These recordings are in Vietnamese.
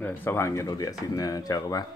Rồi, hàng nhiệt độ địa xin ờ, chào các bạn.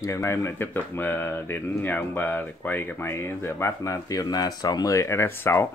Ngày hôm nay em lại tiếp tục ờ, đến nhà ông bà để quay cái máy rửa bát Tiona 60 SS6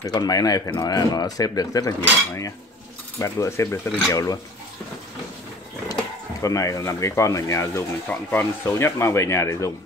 Cái con máy này phải nói là nó xếp được rất là nhiều đấy nhá Bát đũa xếp được rất là nhiều luôn. Con này là làm cái con ở nhà dùng Chọn con xấu nhất mang về nhà để dùng.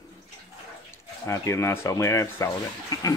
Tiona 60 SS6 đấy.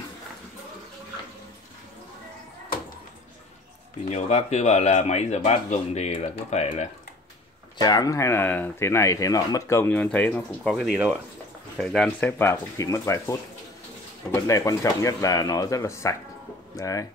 thì nhiều bác cứ bảo là máy rửa bát dùng thì là cứ phải là tráng hay là thế này thế nọ mất công. Nhưng em thấy nó cũng có cái gì đâu ạ. Thời gian xếp vào cũng chỉ mất vài phút. Vấn đề quan trọng nhất là nó rất là sạch. Đấy.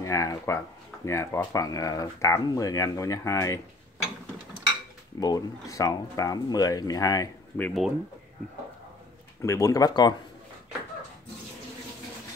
Nhà khoảng nhà có khoảng ờ, tám mười ngàn thôi nhé hai bốn sáu tám mười mười hai mười bốn. mười bốn cái bát con.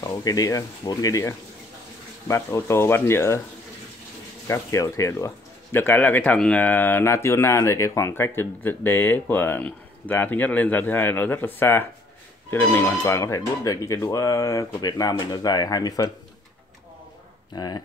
Sáu cái đĩa bốn cái đĩa. Bát ô tô bát nhựa các kiểu thìa đũa. Được cái là cái thằng uh, Nationa này cái khoảng cách từ đế của giá thứ nhất lên giá thứ hai nó rất là xa. Cho nên mình hoàn toàn có thể đút được những cái đũa của Việt Nam mình nó dài 20 phân. Đấy.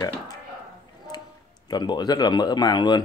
Yeah. Toàn bộ rất là mỡ màng luôn.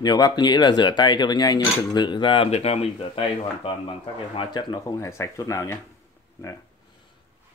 Nhiều bác nghĩ là rửa tay cho nó nhanh nhưng thực sự ra Việt Nam mình rửa tay hoàn toàn bằng các cái hóa chất nó không hề sạch chút nào nhé. Đấy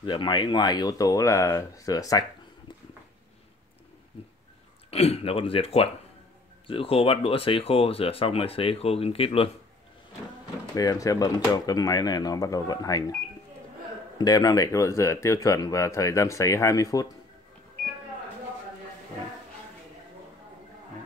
rửa máy ngoài yếu tố là rửa sạch. Nó còn diệt khuẩn. Giữ khô bắt đũa, sấy khô, rửa xong rồi sấy khô kinh kít luôn. Đây, em sẽ bấm cho cái máy này nó bắt đầu vận hành. Đây, em đang để cái độ rửa tiêu chuẩn và thời gian sấy 20 phút.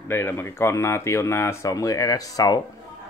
Đây là một cái con Tiona 60 SS6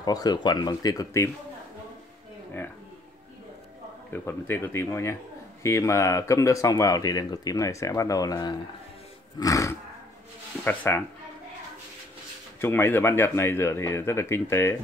có khử khuẩn bằng tia cực tím. Khử khuẩn bằng tia cực tím thôi nhé khi mà cấp nước xong vào thì đèn cực tím này sẽ bắt đầu là phát sáng. Chung máy rửa bát nhật này rửa thì rất là kinh tế.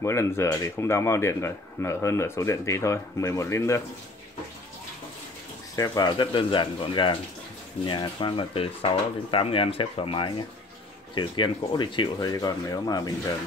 Mỗi lần rửa thì không đáng bao điện cả, nở hơn nửa số điện tí thôi 11 lít nước. Xếp vào rất đơn giản, gọn gàng. Nhà khoan là từ 6 đến 8 người ăn xếp thoải mái nhé. Trừ kiên cỗ thì chịu thôi, chứ còn nếu mà bình thường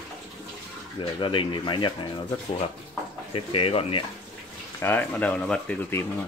rửa gia đình thì máy nhật này nó rất phù hợp, thiết kế gọn nhẹ đấy bắt đầu nó bật từ tím rồi.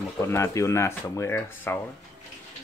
Một con Nationa 60S6 đấy.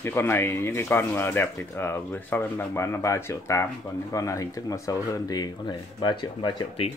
những con này những cái con mà đẹp thì ở shop em đang bán là 3 triệu 8 còn những con là hình thức mà xấu hơn thì có thể 3 triệu 3 triệu tí.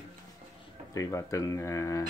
Tùy vào từng uh,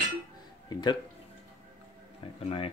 hình thức. Đấy, con này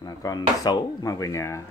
là con xấu mang về nhà.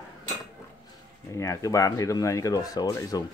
Về nhà cứ bán thì đâm ra những cái đồ xấu lại dùng.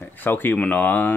Đấy, sau khi mà nó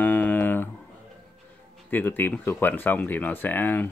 tia cực tím khử khuẩn xong thì nó sẽ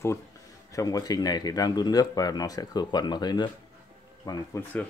phun. Trong quá trình này thì đang đun nước và nó sẽ khử khuẩn bằng hơi nước, bằng phun xương.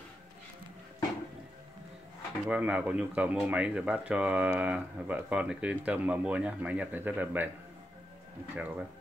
Các bác nào có nhu cầu mua máy rửa bát cho vợ con thì cứ yên tâm mà mua nhé máy nhật này rất là bền. Chào các bác.